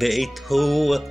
بقيت هو.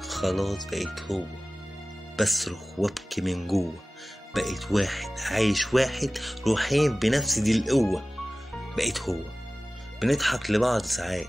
خلاص بقيت هو. بصرخ وابكي من جوه. بقيت واحد عايش واحد روحين بنفس دي القوة. بقيت هو. بنضحك لبعض ساعات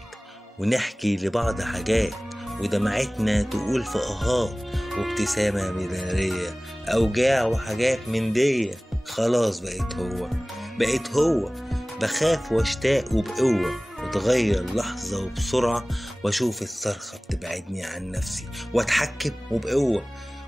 ونحكي لبعض حاجات. ودمعتنا تقول في اهات وابتسامة مدارية أوجاع وحاجات من دي. خلاص بقيت هو. بقيت هو. بخاف واشتاق وبقوة. وتغير لحظة وبسرعة وأشوف الصرخة بتبعدني عن نفسي وأتحكم وبقوة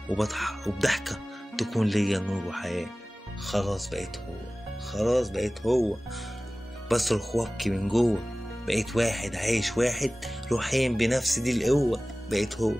وبضحك وبضحكة تكون ليا نور وحياة. خلاص بقيت هو خلاص بقيت هو. بصرخ وأبكي من جوه. بقيت واحد عايش واحد روحين بنفس دي القوة. بقيت هو.